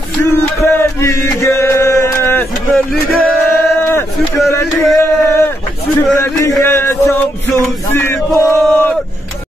Süper Lig'e Süper Lig'e Süper Lig'e Süper Lig'e Samsun Spor.